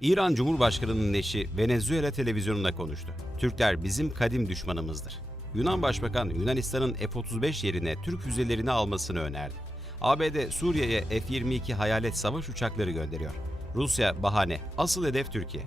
İran Cumhurbaşkanı'nın eşi Venezuela televizyonunda konuştu. Türkler bizim kadim düşmanımızdır. Yunan Başbakan Yunanistan'ın F-35 yerine Türk füzelerini almasını önerdi. ABD Suriye'ye F-22 hayalet savaş uçakları gönderiyor. Rusya bahane, asıl hedef Türkiye.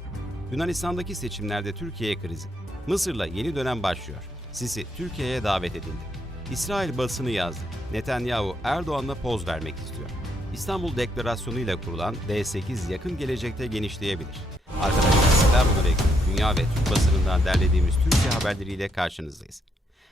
Yunanistan'daki seçimlerde Türkiye krizi. Mısır'la yeni dönem başlıyor. Sisi Türkiye'ye davet edildi. İsrail basını yazdı. Netanyahu Erdoğan'la poz vermek istiyor. İstanbul Deklarasyonu ile kurulan D8 yakın gelecekte genişleyebilir. Arkadaşlar selamünaleyküm. Dünya ve Türk basınından derlediğimiz Türkiye haberleriyle karşınızdayız.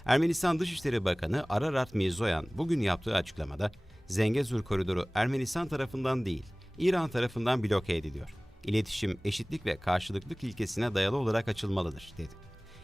Ermenistan Dışişleri Bakanı Ararat Mirzoyan bugün yaptığı açıklamada Zengezur koridoru Ermenistan tarafından değil, İran tarafından bloke ediliyor. İletişim, eşitlik ve karşılıklık ilkesine dayalı olarak açılmalıdır, dedi.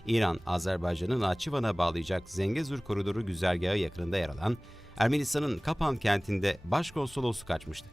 İran, Azerbaycan'ın Naçivan'a bağlayacak Zengezur koridoru güzergahı yakınında yer alan Ermenistan'ın Kapan kentinde başkonsolosu kaçmıştı.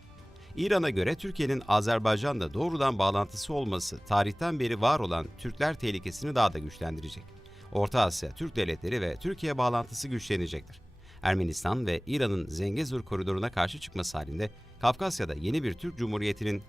İran'a göre Türkiye'nin Azerbaycan'da doğrudan bağlantısı olması tarihten beri var olan Türkler tehlikesini daha da güçlendirecek. Orta Asya, Türk devletleri ve Türkiye bağlantısı güçlenecektir. Ermenistan ve İran'ın Zengezur koridoruna karşı çıkması halinde Kafkasya'da yeni bir Türk Cumhuriyeti'nin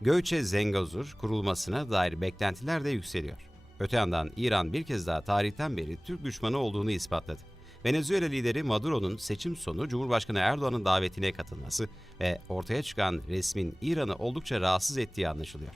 Göçe Zengezur kurulmasına dair beklentiler de yükseliyor. Öte yandan İran bir kez daha tarihten beri Türk düşmanı olduğunu ispatladı. Venezuela lideri Maduro'nun seçim sonu Cumhurbaşkanı Erdoğan'ın davetine katılması ve ortaya çıkan resmin İran'ı oldukça rahatsız ettiği anlaşılıyor.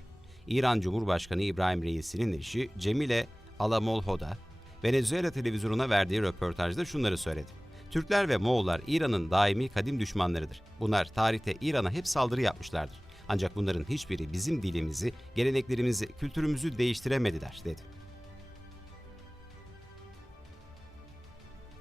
İran Cumhurbaşkanı İbrahim Reis'inin eşi Cemile Alamolhoda, Venezuela televizyonuna verdiği röportajda şunları söyledi. Türkler ve Moğollar İran'ın daimi kadim düşmanlarıdır. Bunlar tarihte İran'a hep saldırı yapmışlardır. Ancak bunların hiçbiri bizim dilimizi, geleneklerimizi, kültürümüzü değiştiremediler, dedi.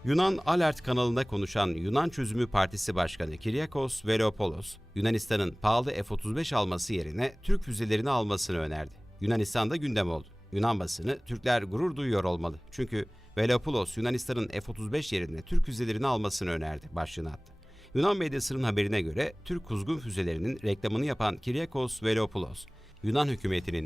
Yunan Alert kanalında konuşan Yunan Çözümü Partisi Başkanı Kyriakos Velopolos, Yunanistan'ın pahalı F-35 alması yerine Türk füzelerini almasını önerdi. Yunanistan'da gündem oldu. Yunan basını Türkler gurur duyuyor olmalı. Çünkü Velopolos Yunanistan'ın F-35 yerine Türk füzelerini almasını önerdi başlığını attı. Yunan medyasının haberine göre Türk kuzgun füzelerinin reklamını yapan Kyriakos Velopolos, Yunan hükümetini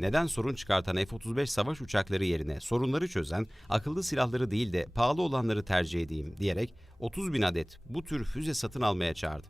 neden sorun çıkartan F-35 savaş uçakları yerine sorunları çözen akıllı silahları değil de pahalı olanları tercih edeyim diyerek 30 bin adet bu tür füze satın almaya çağırdı.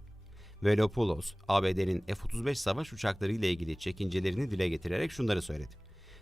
Velopoulos, ABD'nin F-35 savaş uçakları ile ilgili çekincelerini dile getirerek şunları söyledi.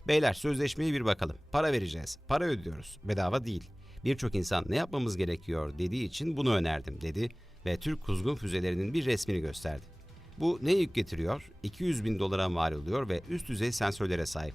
Beyler sözleşmeye bir bakalım. Para vereceğiz. Para ödüyoruz. Bedava değil. Birçok insan ne yapmamız gerekiyor dediği için bunu önerdim dedi ve Türk kuzgun füzelerinin bir resmini gösterdi. Bu ne yük getiriyor? 200 bin dolara mal oluyor ve üst düzey sensörlere sahip.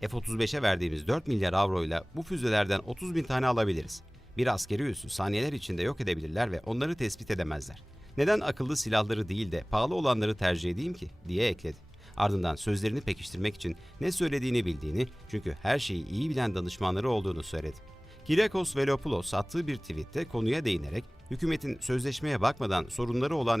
F-35'e verdiğimiz 4 milyar avroyla bu füzelerden 30 bin tane alabiliriz. Bir askeri üssü saniyeler içinde yok edebilirler ve onları tespit edemezler. Neden akıllı silahları değil de pahalı olanları tercih edeyim ki diye ekledi. Ardından sözlerini pekiştirmek için ne söylediğini bildiğini çünkü her şeyi iyi bilen danışmanları olduğunu söyledi. Kyriakos Velopoulos attığı bir tweette konuya değinerek hükümetin sözleşmeye bakmadan sorunları olan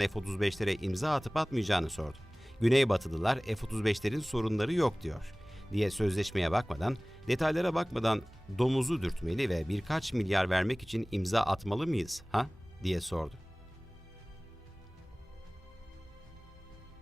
F-35'lere imza atıp atmayacağını sordu. Güneybatılılar F-35'lerin sorunları yok diyor diye sözleşmeye bakmadan, detaylara bakmadan domuzu dürtmeli ve birkaç milyar vermek için imza atmalı mıyız ha diye sordu.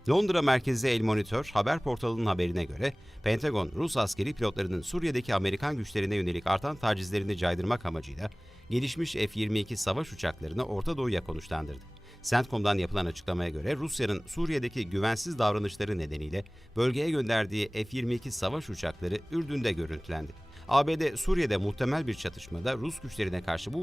Londra merkezli El Monitor haber portalının haberine göre Pentagon, Rus askeri pilotlarının Suriye'deki Amerikan güçlerine yönelik artan tacizlerini caydırmak amacıyla gelişmiş F-22 savaş uçaklarını Orta Doğu'ya konuşlandırdı. CENTCOM'dan yapılan açıklamaya göre Rusya'nın Suriye'deki güvensiz davranışları nedeniyle bölgeye gönderdiği F-22 savaş uçakları Ürdün'de görüntülendi. ABD Suriye'de muhtemel bir çatışmada Rus güçlerine karşı bu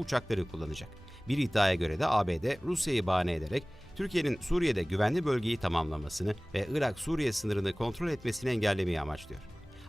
uçakları kullanacak. Bir iddiaya göre de ABD Rusya'yı bahane ederek Türkiye'nin Suriye'de güvenli bölgeyi tamamlamasını ve Irak-Suriye sınırını kontrol etmesini engellemeyi amaçlıyor.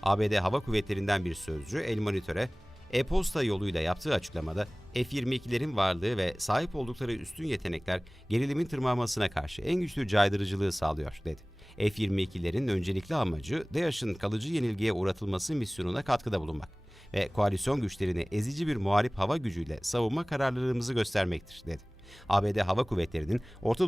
ABD Hava Kuvvetleri'nden bir sözcü El Monitör'e e-posta yoluyla yaptığı açıklamada F-22'lerin varlığı ve sahip oldukları üstün yetenekler gerilimin tırmanmasına karşı en güçlü caydırıcılığı sağlıyor dedi. F-22'lerin öncelikli amacı DAEŞ'ın kalıcı yenilgiye uğratılması misyonuna katkıda bulunmak ve koalisyon güçlerini ezici bir muharip hava gücüyle savunma kararlılığımızı göstermektir dedi. ABD Hava Kuvvetleri'nin Orta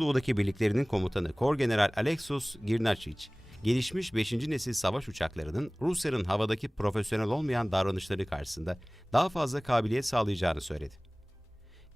Doğu'daki birliklerinin komutanı Kor General Alexos Girnachic, gelişmiş 5. nesil savaş uçaklarının Rusya'nın havadaki profesyonel olmayan davranışları karşısında daha fazla kabiliyet sağlayacağını söyledi.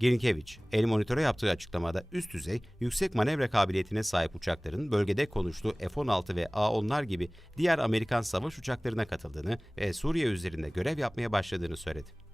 Grinkeviç, El Monitor'a yaptığı açıklamada üst düzey, yüksek manevra kabiliyetine sahip uçakların bölgede konuştuğu F-16 ve A-10'lar gibi diğer Amerikan savaş uçaklarına katıldığını ve Suriye üzerinde görev yapmaya başladığını söyledi.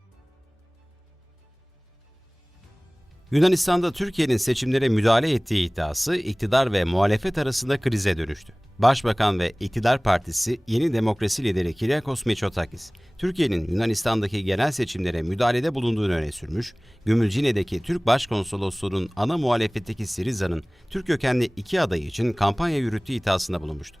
Yunanistan'da Türkiye'nin seçimlere müdahale ettiği iddiası iktidar ve muhalefet arasında krize dönüştü. Başbakan ve iktidar partisi Yeni Demokrasi lideri Kyriakos Mitsotakis, Türkiye'nin Yunanistan'daki genel seçimlere müdahalede bulunduğunu öne sürmüş, Gümülcine'deki Türk Başkonsolosluğu'nun ana muhalefetteki Siriza'nın Türk kökenli iki adayı için kampanya yürüttüğü iddiasında bulunmuştu.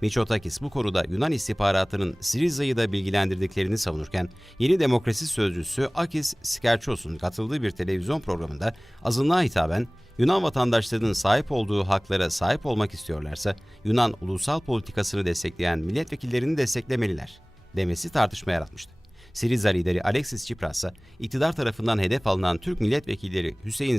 Mitsotakis bu konuda Yunan istihbaratının Siriza'yı da bilgilendirdiklerini savunurken, yeni demokrasi sözcüsü Akis Skerchos'un katıldığı bir televizyon programında azınlığa hitaben Yunan vatandaşlarının sahip olduğu haklara sahip olmak istiyorlarsa Yunan ulusal politikasını destekleyen milletvekillerini desteklemeliler demesi tartışma yaratmıştı. Siriza lideri Alexis Tsipras ise iktidar tarafından hedef alınan Türk milletvekilleri Hüseyin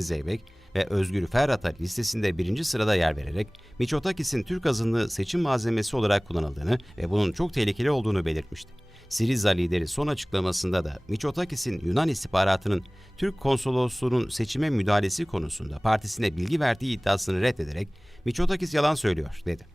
Zeybek ve Özgür Ferhat'a listesinde birinci sırada yer vererek Miçotakis'in Türk azınlığı seçim malzemesi olarak kullanıldığını ve bunun çok tehlikeli olduğunu belirtmişti. Siriza lideri son açıklamasında da Miçotakis'in Yunan istihbaratının Türk konsolosluğunun seçime müdahalesi konusunda partisine bilgi verdiği iddiasını reddederek Miçotakis yalan söylüyor dedi.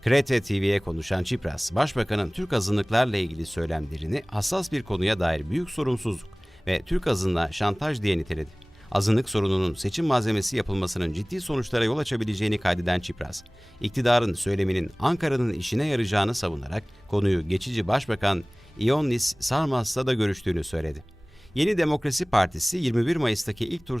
Krete TV'ye konuşan Çipras, Başbakanın Türk azınlıklarla ilgili söylemlerini hassas bir konuya dair büyük sorumsuzluk ve Türk azınlığa şantaj diye niteledi. Azınlık sorununun seçim malzemesi yapılmasının ciddi sonuçlara yol açabileceğini kaydeden Çipras, iktidarın söyleminin Ankara'nın işine yarayacağını savunarak konuyu geçici Başbakan Ioannis Sarmas'la da görüştüğünü söyledi. Yeni Demokrasi Partisi 21 Mayıs'taki ilk tur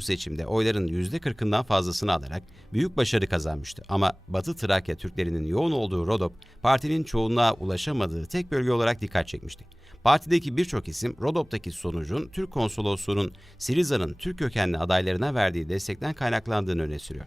seçimde oyların %40'ından fazlasını alarak büyük başarı kazanmıştı. Ama Batı Trakya Türklerinin yoğun olduğu Rodop, partinin çoğunluğa ulaşamadığı tek bölge olarak dikkat çekmişti. Partideki birçok isim Rodop'taki sonucun Türk konsolosluğunun Siriza'nın Türk kökenli adaylarına verdiği destekten kaynaklandığını öne sürüyor.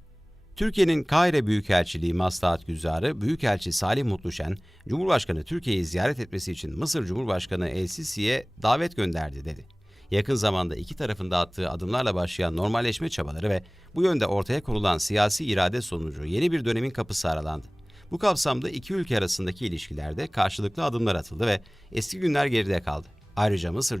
Türkiye'nin Kahire Büyükelçiliği Maslahat Güzarı Büyükelçi Salih Mutluşen, Cumhurbaşkanı Türkiye'yi ziyaret etmesi için Mısır Cumhurbaşkanı El Sisi'ye davet gönderdi dedi. Yakın zamanda iki tarafın da attığı adımlarla başlayan normalleşme çabaları ve bu yönde ortaya konulan siyasi irade sonucu yeni bir dönemin kapısı aralandı. Bu kapsamda iki ülke arasındaki ilişkilerde karşılıklı adımlar atıldı ve eski günler geride kaldı. Ayrıca Mısır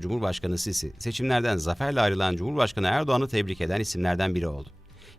Cumhurbaşkanı Sisi, seçimlerden zaferle ayrılan Cumhurbaşkanı Erdoğan'ı tebrik eden isimlerden biri oldu.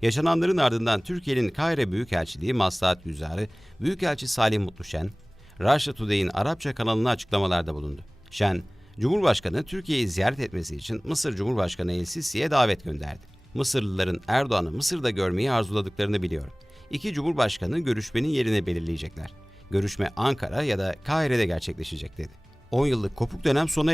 Yaşananların ardından Türkiye'nin Kahire Büyükelçiliği Maslahat Güzarı, Büyükelçi Salih Mutluşen, Russia Today'in Arapça kanalına açıklamalarda bulundu. Şen, Cumhurbaşkanı Türkiye'yi ziyaret etmesi için Mısır Cumhurbaşkanı El Sisi'ye davet gönderdi. Mısırlıların Erdoğan'ı Mısır'da görmeyi arzuladıklarını biliyorum. İki Cumhurbaşkanı görüşmenin yerini belirleyecekler. Görüşme Ankara ya da Kahire'de gerçekleşecek dedi. 10 yıllık kopuk dönem sona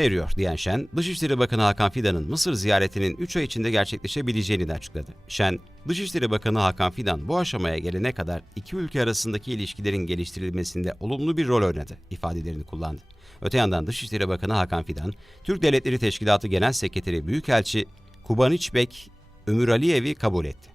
eriyor diyen Şen, Dışişleri Bakanı Hakan Fidan'ın Mısır ziyaretinin 3 ay içinde gerçekleşebileceğini de açıkladı. Şen, Dışişleri Bakanı Hakan Fidan bu aşamaya gelene kadar iki ülke arasındaki ilişkilerin geliştirilmesinde olumlu bir rol oynadı ifadelerini kullandı. Öte yandan Dışişleri Bakanı Hakan Fidan, Türk Devletleri Teşkilatı Genel Sekreteri Büyükelçi Kubaniç Bek Ömür Aliyev'i kabul etti.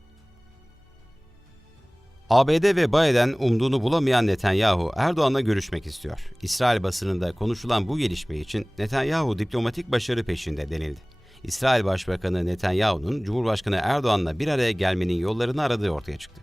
ABD ve Biden umduğunu bulamayan Netanyahu Erdoğan'la görüşmek istiyor. İsrail basınında konuşulan bu gelişme için Netanyahu diplomatik başarı peşinde denildi. İsrail Başbakanı Netanyahu'nun Cumhurbaşkanı Erdoğan'la bir araya gelmenin yollarını aradığı ortaya çıktı.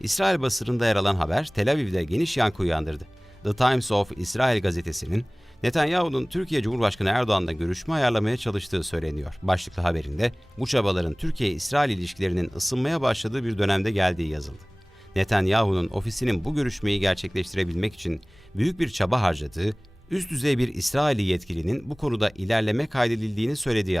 İsrail basınında yer alan haber Tel Aviv'de geniş yankı uyandırdı. The Times of Israel gazetesinin Netanyahu'nun Türkiye Cumhurbaşkanı Erdoğan'la görüşme ayarlamaya çalıştığı söyleniyor. Başlıklı haberinde bu çabaların Türkiye-İsrail ilişkilerinin ısınmaya başladığı bir dönemde geldiği yazıldı. Netanyahu'nun ofisinin bu görüşmeyi gerçekleştirebilmek için büyük bir çaba harcadığı, üst düzey bir İsraili yetkilinin bu konuda ilerleme kaydedildiğini söylediği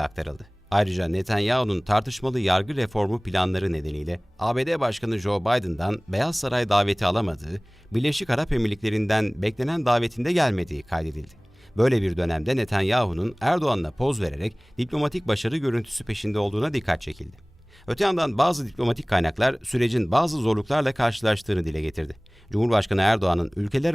aktarıldı. Ayrıca Netanyahu'nun tartışmalı yargı reformu planları nedeniyle ABD Başkanı Joe Biden'dan Beyaz Saray daveti alamadığı, Birleşik Arap Emirlikleri'nden beklenen davetinde gelmediği kaydedildi. Böyle bir dönemde Netanyahu'nun Erdoğan'la poz vererek diplomatik başarı görüntüsü peşinde olduğuna dikkat çekildi. Öte yandan bazı diplomatik kaynaklar sürecin bazı zorluklarla karşılaştığını dile getirdi. Cumhurbaşkanı Erdoğan'ın ülkeler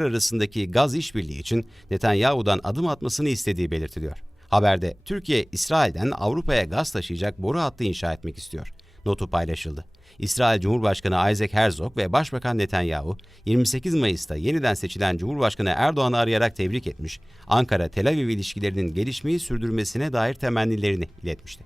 arasındaki gaz işbirliği için Netanyahu'dan adım atmasını istediği belirtiliyor. Haberde Türkiye, İsrail'den Avrupa'ya gaz taşıyacak boru hattı inşa etmek istiyor. Notu paylaşıldı. İsrail Cumhurbaşkanı Isaac Herzog ve Başbakan Netanyahu 28 Mayıs'ta yeniden seçilen Cumhurbaşkanı Erdoğan'ı arayarak tebrik etmiş, Ankara-Tel Aviv ilişkilerinin gelişmeyi sürdürmesine dair temennilerini iletmişti.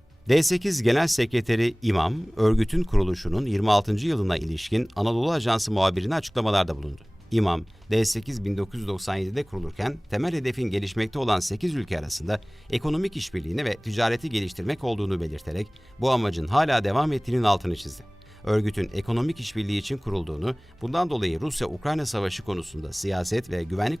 D8 Genel Sekreteri İmam, örgütün kuruluşunun 26. yılına ilişkin Anadolu Ajansı muhabirine açıklamalarda bulundu. İmam, D8 1997'de kurulurken temel hedefin gelişmekte olan 8 ülke arasında ekonomik işbirliğini ve ticareti geliştirmek olduğunu belirterek bu amacın hala devam ettiğinin altını çizdi. Örgütün ekonomik işbirliği için kurulduğunu, bundan dolayı Rusya-Ukrayna savaşı konusunda siyaset ve güvenlik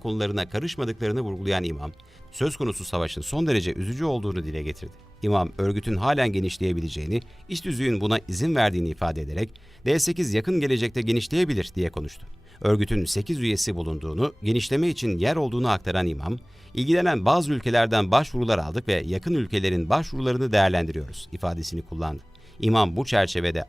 konularına karışmadıklarını vurgulayan imam, söz konusu savaşın son derece üzücü olduğunu dile getirdi. İmam, örgütün halen genişleyebileceğini, iş düzüğün buna izin verdiğini ifade ederek, D8 yakın gelecekte genişleyebilir diye konuştu. Örgütün 8 üyesi bulunduğunu, genişleme için yer olduğunu aktaran imam, ilgilenen bazı ülkelerden başvurular aldık ve yakın ülkelerin başvurularını değerlendiriyoruz ifadesini kullandı. İmam bu çerçevede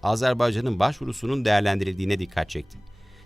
Azerbaycan'ın başvurusunun değerlendirildiğine dikkat çekti.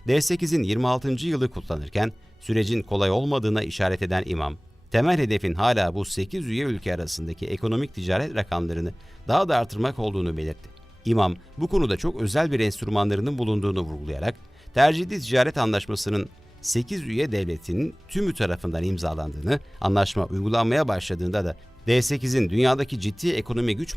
D8'in 26. yılı kutlanırken sürecin kolay olmadığına işaret eden imam, temel hedefin hala bu 8 üye ülke arasındaki ekonomik ticaret rakamlarını daha da artırmak olduğunu belirtti. İmam bu konuda çok özel bir enstrümanlarının bulunduğunu vurgulayarak tercihli ticaret anlaşmasının 8 üye devletinin tümü tarafından imzalandığını, anlaşma uygulanmaya başladığında da D8'in dünyadaki ciddi ekonomi güç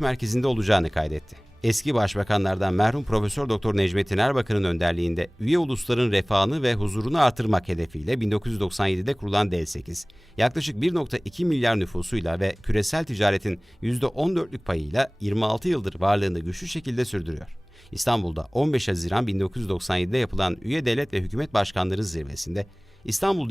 merkezinde olacağını kaydetti. Eski başbakanlardan merhum Profesör Doktor Necmettin Erbakan'ın önderliğinde üye ulusların refahını ve huzurunu artırmak hedefiyle 1997'de kurulan D8, yaklaşık 1.2 milyar nüfusuyla ve küresel ticaretin %14'lük payıyla 26 yıldır varlığını güçlü şekilde sürdürüyor. İstanbul'da 15 Haziran 1997'de yapılan üye devlet ve hükümet başkanları zirvesinde İstanbul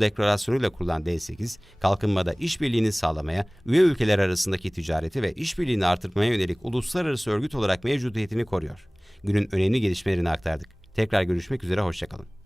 Deklarasyonu ile kurulan D8, kalkınmada işbirliğini sağlamaya, üye ülkeler arasındaki ticareti ve işbirliğini artırmaya yönelik uluslararası örgüt olarak mevcudiyetini koruyor. Günün önemli gelişmelerini aktardık. Tekrar görüşmek üzere, hoşçakalın.